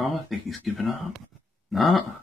No, I think he's given up. No.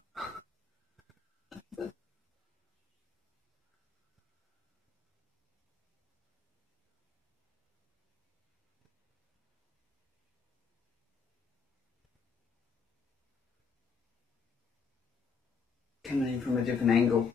Coming in from a different angle.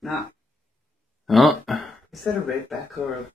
No. Oh, Is that a redback or a.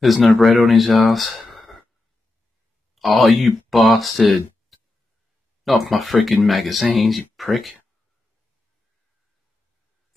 there's no bread on his ass. Oh, you bastard. Not my freaking magazines, you prick.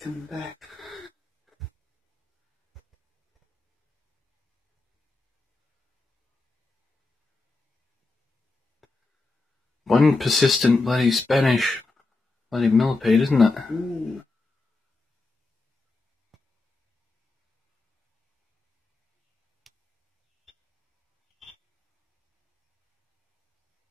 Come back? One persistent bloody Spanish bloody millipede, isn't it? Ooh.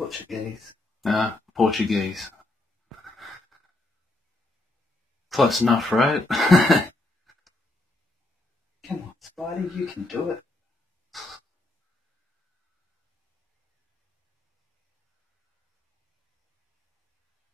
Portuguese. Ah, Portuguese. Close enough, right? Come on, Spidey, you can do it.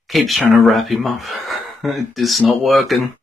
Keeps trying to wrap him up. it's not working.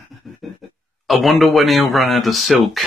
I wonder when he'll run out of silk.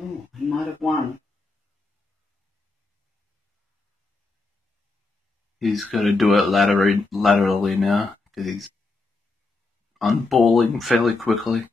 Oh, he might have won. He's got to do it laterally, laterally now because he's unballing fairly quickly.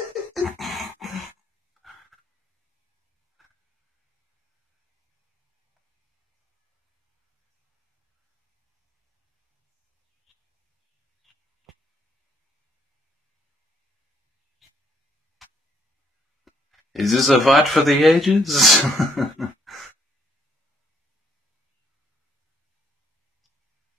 Is this a fight for the ages?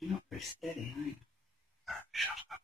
You're not very steady, are you? Shut up.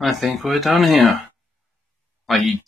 I think we're done here. I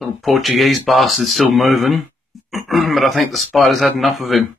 little Portuguese bastard's still moving, but I think the spider's had enough of him.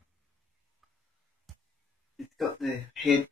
It's got the head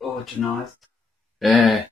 organised. Yeah.